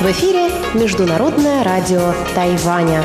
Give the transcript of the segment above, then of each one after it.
В эфире Международное радио Тайваня.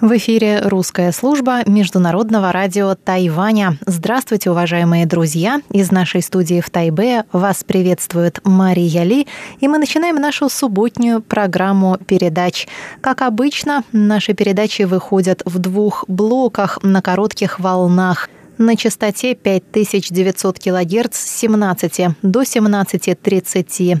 В эфире русская служба Международного радио Тайваня. Здравствуйте, уважаемые друзья! Из нашей студии в Тайбе вас приветствует Мария Ли, и мы начинаем нашу субботнюю программу передач. Как обычно, наши передачи выходят в двух блоках на коротких волнах – на частоте 5900 кГц с 17 до 17.30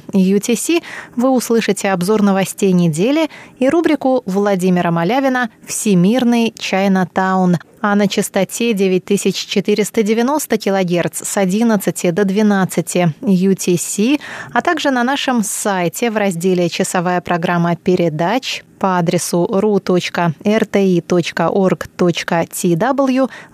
UTC вы услышите обзор новостей недели и рубрику Владимира Малявина «Всемирный Чайна Таун», а на частоте 9490 кГц с 11 до 12 UTC, а также на нашем сайте в разделе «Часовая программа передач» по адресу ru.rti.org.tw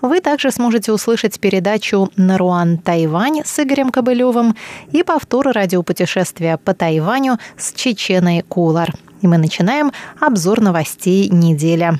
вы также сможете услышать передачу «Наруан Тайвань» с Игорем Кобылевым и повтор радиопутешествия по Тайваню с Чеченой Кулар. И мы начинаем обзор новостей недели.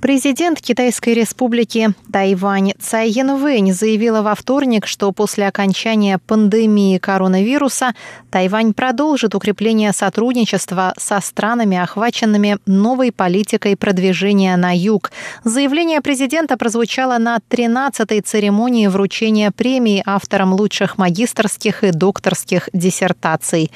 Президент Китайской республики Тайвань Цай Янвэнь заявила во вторник, что после окончания пандемии коронавируса Тайвань продолжит укрепление сотрудничества со странами, охваченными новой политикой продвижения на юг. Заявление президента прозвучало на 13-й церемонии вручения премии авторам лучших магистрских и докторских диссертаций.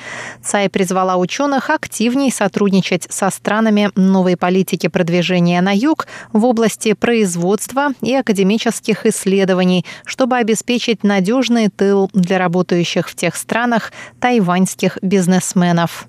Цай призвала ученых активнее сотрудничать со странами новой политики продвижения на юг, в области производства и академических исследований, чтобы обеспечить надежный тыл для работающих в тех странах тайваньских бизнесменов.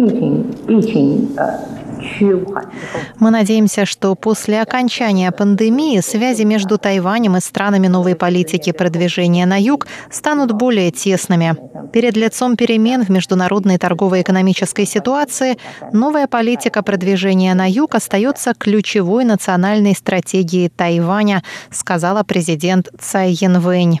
Мы надеемся, что после окончания пандемии связи между Тайванем и странами новой политики продвижения на юг станут более тесными. Перед лицом перемен в международной торгово-экономической ситуации новая политика продвижения на юг остается ключевой национальной стратегией Тайваня, сказала президент Цай Янвэнь.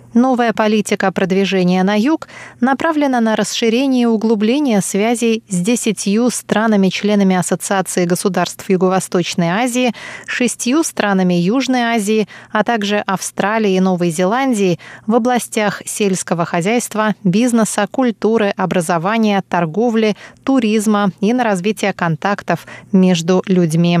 Новая политика продвижения на юг направлена на расширение и углубление связей с десятью странами-членами Ассоциации государств Юго-Восточной Азии, шестью странами Южной Азии, а также Австралии и Новой Зеландии в областях сельского хозяйства, бизнеса, культуры, образования, торговли, туризма и на развитие контактов между людьми.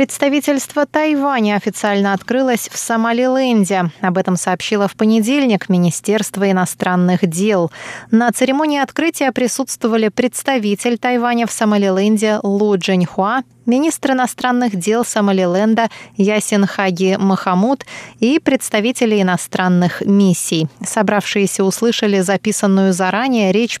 Представительство Тайваня официально открылось в Сомалиленде. Об этом сообщило в понедельник Министерство иностранных дел. На церемонии открытия присутствовали представитель Тайваня в Сомалиленде Лу Джиньхуа, министр иностранных дел Сомалиленда Ясин Хаги Махамуд и представители иностранных миссий. Собравшиеся услышали записанную заранее речь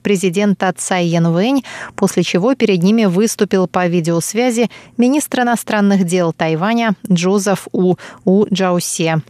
президента Цай Янвэнь, после чего перед ними выступил по видеосвязи министр иностранных дел Тайваня Джозеф У У Джаусе.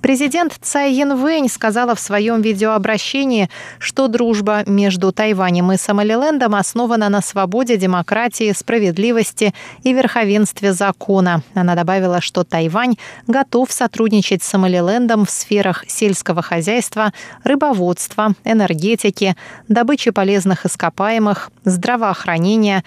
Президент Цай Янвэнь сказала в своем видеообращении, что дружба между Тайванем и Сомалилендом основана на свободе, демократии, справедливости и верховенстве закона. Она добавила, что Тайвань готов сотрудничать с Сомалилендом в сферах сельского хозяйства, рыбоводства, энергетики, добычи полезных ископаемых, здравоохранения,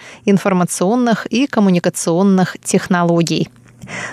информационных и коммуникационных технологий.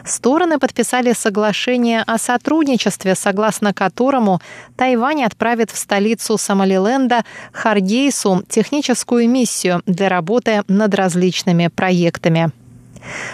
Стороны подписали соглашение о сотрудничестве, согласно которому Тайвань отправит в столицу Сомалиленда Харгейсу техническую миссию для работы над различными проектами.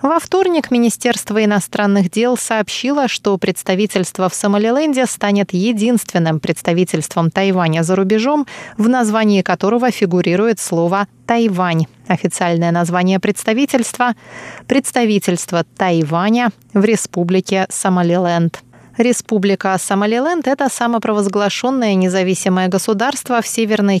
Во вторник Министерство иностранных дел сообщило, что представительство в Сомалиленде станет единственным представительством Тайваня за рубежом, в названии которого фигурирует слово «Тайвань». Официальное название представительства – представительство Тайваня в Республике Сомалиленд. Республика Сомалиленд – это самопровозглашенное независимое государство в северной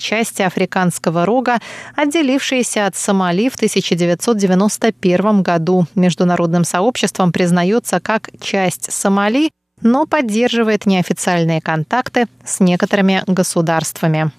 части Африканского рога, отделившееся от Сомали в 1991 году. Международным сообществом признается как часть Сомали, но поддерживает неофициальные контакты с некоторыми государствами.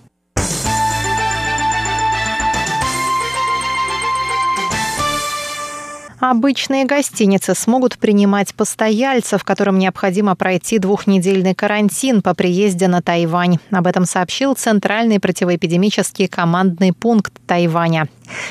Обычные гостиницы смогут принимать постояльцев, которым необходимо пройти двухнедельный карантин по приезде на Тайвань. Об этом сообщил Центральный противоэпидемический командный пункт Тайваня.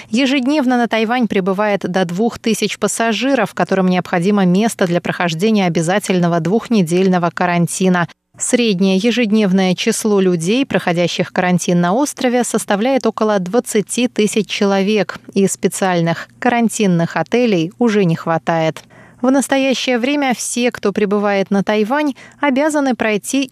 Ежедневно на Тайвань прибывает до двух тысяч пассажиров, которым необходимо место для прохождения обязательного двухнедельного карантина. Среднее ежедневное число людей, проходящих карантин на острове, составляет около 20 тысяч человек, и специальных карантинных отелей уже не хватает. В настоящее время все, кто прибывает на Тайвань, обязаны пройти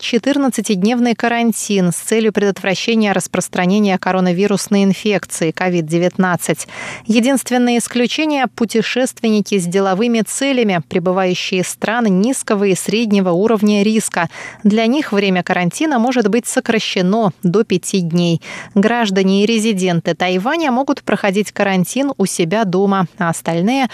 14-дневный карантин с целью предотвращения распространения коронавирусной инфекции COVID-19. Единственное исключение – путешественники с деловыми целями, прибывающие из стран низкого и среднего уровня риска. Для них время карантина может быть сокращено до пяти дней. Граждане и резиденты Тайваня могут проходить карантин у себя дома, а остальные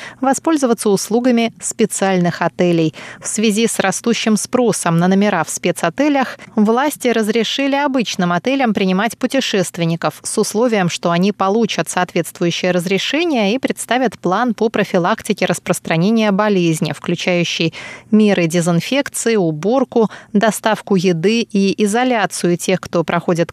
– воспользоваться услугами специальных отелей. В связи с растущим спросом на номера в спецотелях власти разрешили обычным отелям принимать путешественников с условием, что они получат соответствующее разрешение и представят план по профилактике распространения болезни, включающий меры дезинфекции, уборку, доставку еды и изоляцию тех, кто проходит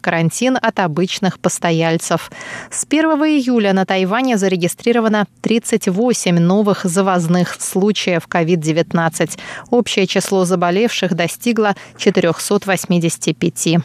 карантин от обычных постояльцев. С 1 июля на Тайване зарегистрировано 38 новых завозных случаев случаев COVID-19. Общее число заболевших достигло 485.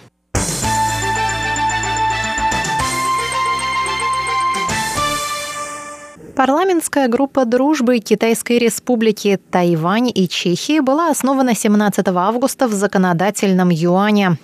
Парламентская группа дружбы Китайской республики Тайвань и Чехии была основана 17 августа в законодательном юане.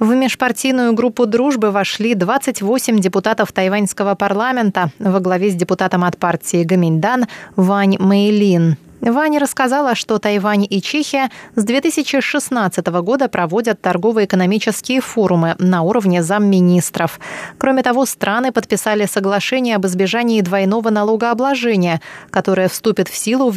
В межпартийную группу дружбы вошли 28 депутатов тайваньского парламента во главе с депутатом от партии Гаминьдан Вань Мэйлин. Ваня рассказала, что Тайвань и Чехия с 2016 года проводят торгово-экономические форумы на уровне замминистров. Кроме того, страны подписали соглашение об избежании двойного налогообложения, которое вступит в силу в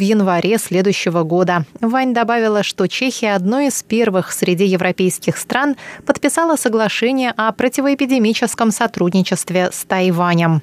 январе следующего года. Вань добавила, что Чехия одной из первых среди европейских стран подписала соглашение о противоэпидемическом сотрудничестве с Тайванем.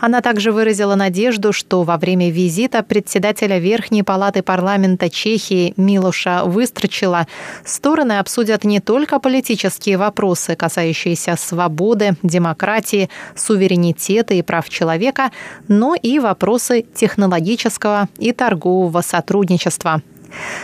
Она также выразила надежду, что во время визита председателя Верхней палаты парламента Чехии Милуша Выстрочила стороны обсудят не только политические вопросы, касающиеся свободы, демократии, суверенитета и прав человека, но и вопросы технологического и торгового сотрудничества.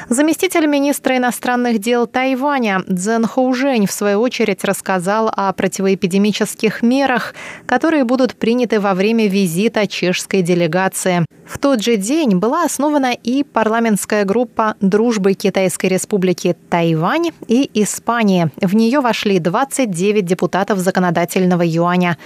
Заместитель министра иностранных дел Тайваня Цзэн Хоужень в свою очередь рассказал о противоэпидемических мерах, которые будут приняты во время визита чешской делегации. В тот же день была основана и парламентская группа дружбы Китайской республики Тайвань и Испании. В нее вошли 29 депутатов законодательного юаня.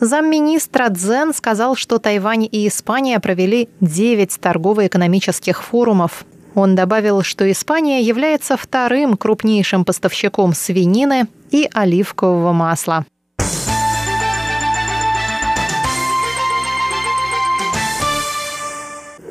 Замминистра Цзэн сказал, что Тайвань и Испания провели 9 торгово-экономических форумов. Он добавил, что Испания является вторым крупнейшим поставщиком свинины и оливкового масла.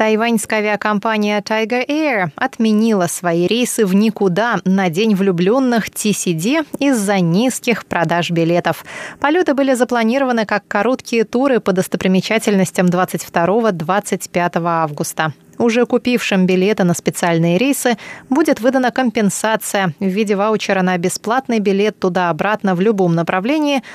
Тайваньская авиакомпания Tiger Air отменила свои рейсы в никуда на День влюбленных TCD из-за низких продаж билетов. Полеты были запланированы как короткие туры по достопримечательностям 22-25 августа. Уже купившим билеты на специальные рейсы будет выдана компенсация в виде ваучера на бесплатный билет туда-обратно в любом направлении,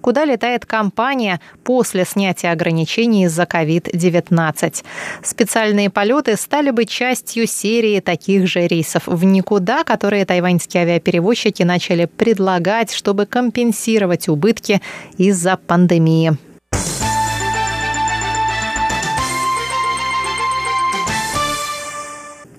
куда летает компания после снятия ограничений из-за COVID-19. Специальные полеты стали бы частью серии таких же рейсов в никуда, которые тайваньские авиаперевозчики начали предлагать, чтобы компенсировать убытки из-за пандемии.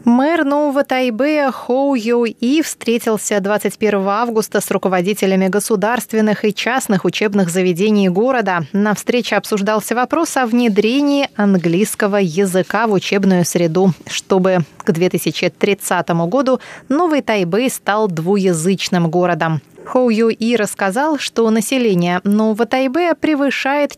Мэр Нового Тайбэя Хоу Йо И встретился 21 августа с руководителями государственных и частных учебных заведений города. На встрече обсуждался вопрос о внедрении английского языка в учебную среду, чтобы к 2030 году Новый Тайбэй стал двуязычным городом. Хоу Ю И рассказал, что население Нового Тайбе превышает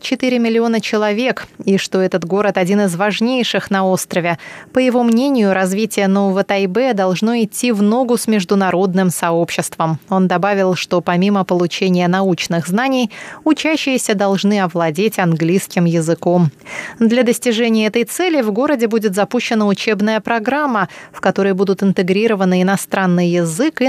4 миллиона человек и что этот город один из важнейших на острове. По его мнению, развитие Нового Тайбе должно идти в ногу с международным сообществом. Он добавил, что помимо получения научных знаний, учащиеся должны овладеть английским языком. Для достижения этой цели в городе будет запущена учебная программа, в которой будут интегрированы иностранный язык и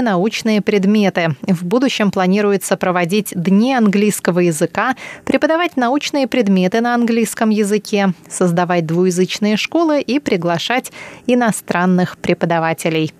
научные предметы. В будущем будущем планируется проводить дни английского языка, преподавать научные предметы на английском языке, создавать двуязычные школы и приглашать иностранных преподавателей.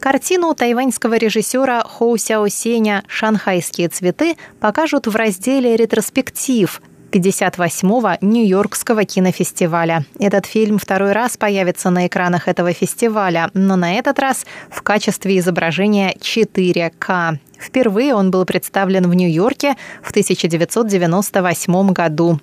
Картину тайваньского режиссера Хоу Сяо Сеня «Шанхайские цветы» покажут в разделе «Ретроспектив», 58-го Нью-Йоркского кинофестиваля. Этот фильм второй раз появится на экранах этого фестиваля, но на этот раз в качестве изображения 4К. Впервые он был представлен в Нью-Йорке в 1998 году.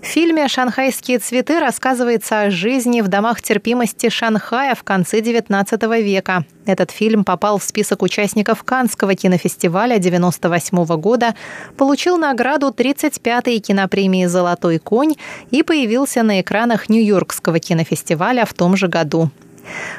В фильме «Шанхайские цветы» рассказывается о жизни в домах терпимости Шанхая в конце XIX века. Этот фильм попал в список участников Канского кинофестиваля 1998 года, получил награду 35-й кинопремии «Золотой конь» и появился на экранах Нью-Йоркского кинофестиваля в том же году.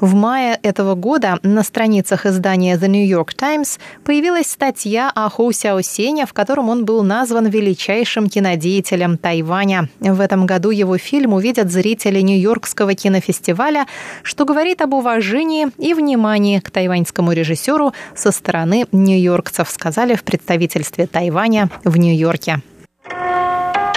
В мае этого года на страницах издания The New York Times появилась статья о Хоу Сяо Сене, в котором он был назван величайшим кинодеятелем Тайваня. В этом году его фильм увидят зрители Нью-Йоркского кинофестиваля, что говорит об уважении и внимании к тайваньскому режиссеру со стороны нью-йоркцев, сказали в представительстве Тайваня в Нью-Йорке.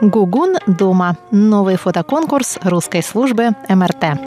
Гугун дома. Новый фотоконкурс русской службы МРТ.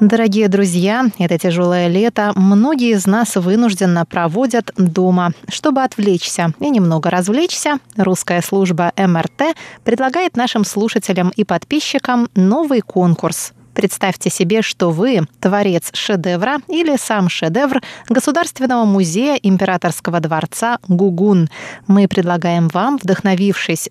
Дорогие друзья, это тяжелое лето многие из нас вынужденно проводят дома. Чтобы отвлечься и немного развлечься, русская служба МРТ предлагает нашим слушателям и подписчикам новый конкурс – Представьте себе, что вы творец шедевра или сам шедевр Государственного музея Императорского дворца Гугун. Мы предлагаем вам, вдохновившись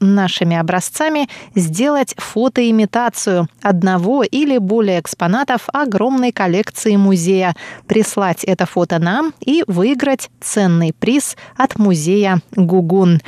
нашими образцами, сделать фотоимитацию одного или более экспонатов огромной коллекции музея, прислать это фото нам и выиграть ценный приз от музея Гугун.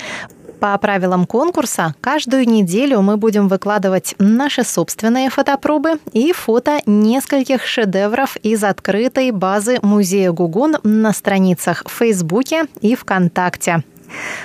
По правилам конкурса, каждую неделю мы будем выкладывать наши собственные фотопробы и фото нескольких шедевров из открытой базы Музея Гугун на страницах в Фейсбуке и ВКонтакте.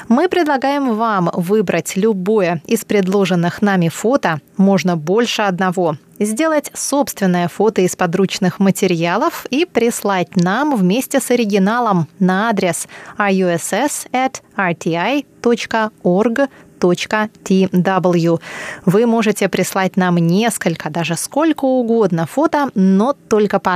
Мы предлагаем вам выбрать любое из предложенных нами фото, можно больше одного, сделать собственное фото из подручных материалов и прислать нам вместе с оригиналом на адрес russ@rti.org.tw. Вы можете прислать нам несколько, даже сколько угодно фото, но только по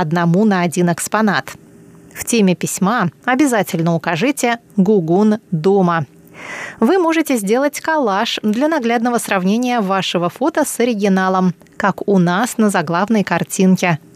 одному на один экспонат. В теме письма обязательно укажите «Гугун дома». Вы можете сделать коллаж для наглядного сравнения вашего фото с оригиналом, как у нас на заглавной картинке –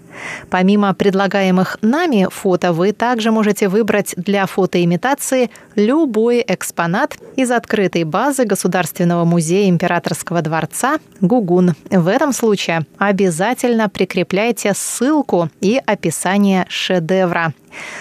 Помимо предлагаемых нами фото, вы также можете выбрать для фотоимитации любой экспонат из открытой базы Государственного музея Императорского дворца «Гугун». В этом случае обязательно прикрепляйте ссылку и описание шедевра.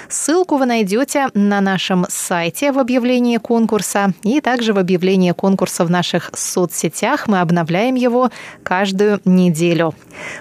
Ссылку вы найдете на нашем сайте в объявлении конкурса и также в объявлении конкурса в наших соцсетях. Мы обновляем его каждую неделю.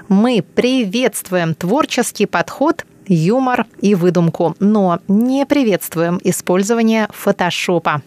Мы приветствуем творческий подход юмор и выдумку, но не приветствуем использование фотошопа.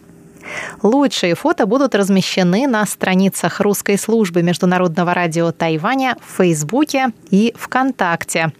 Лучшие фото будут размещены на страницах русской службы Международного радио Тайваня в Фейсбуке и ВКонтакте.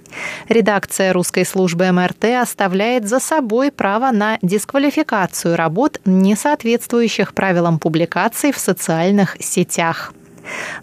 Редакция русской службы МРТ оставляет за собой право на дисквалификацию работ, не соответствующих правилам публикаций в социальных сетях.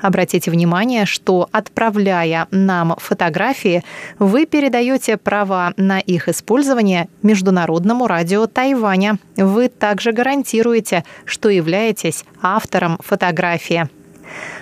Обратите внимание, что отправляя нам фотографии, вы передаете права на их использование Международному радио Тайваня. Вы также гарантируете, что являетесь автором фотографии.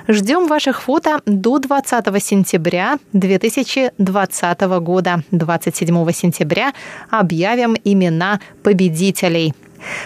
Ждем ваших фото до 20 сентября 2020 года. 27 сентября объявим имена победителей.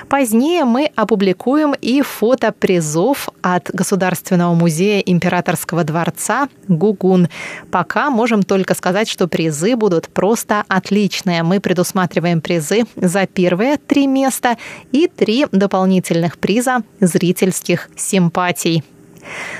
Позднее мы опубликуем и фото призов от Государственного музея императорского дворца «Гугун». Пока можем только сказать, что призы будут просто отличные. Мы предусматриваем призы за первые три места и три дополнительных приза зрительских симпатий.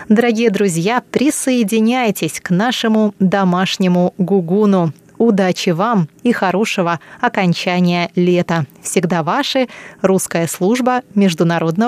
Дорогие друзья, присоединяйтесь к нашему домашнему гугуну. Удачи вам и хорошего окончания лета. Всегда ваши. Русская служба Международного